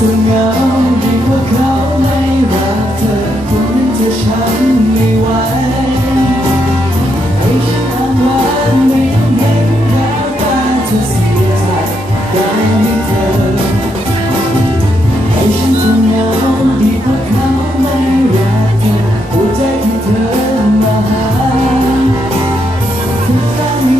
thương nhau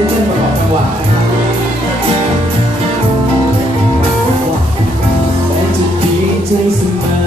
ที่เต้นประกอบจังหวะแต่จะดีใจเสมอ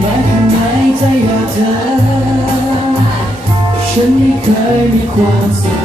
แม้ข้างในใจอยาเธอ ฉันไม่เคยมีความสุข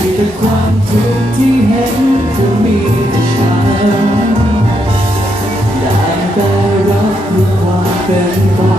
มีแต่ความทุกข์ที่เห็นเธอมีแต่ฉันได้แต่รับเมื่อความเป็นไป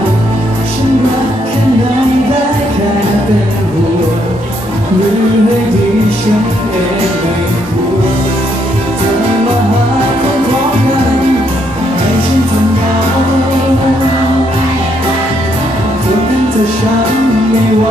จะช้ำไม่ไหว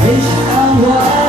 ให้ช้ำไว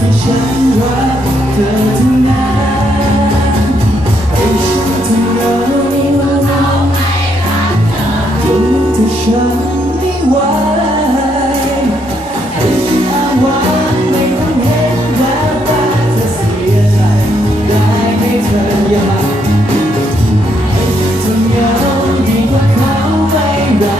ที่ฉันรักเธอ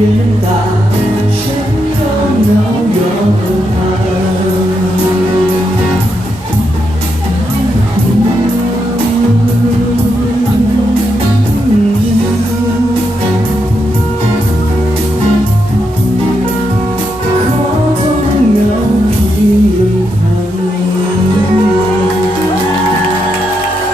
人打，谁又能拥有？